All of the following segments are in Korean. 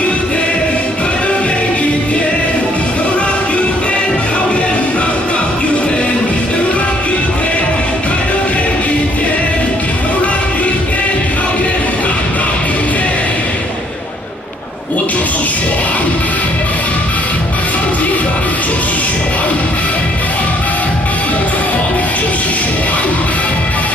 you.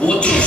5조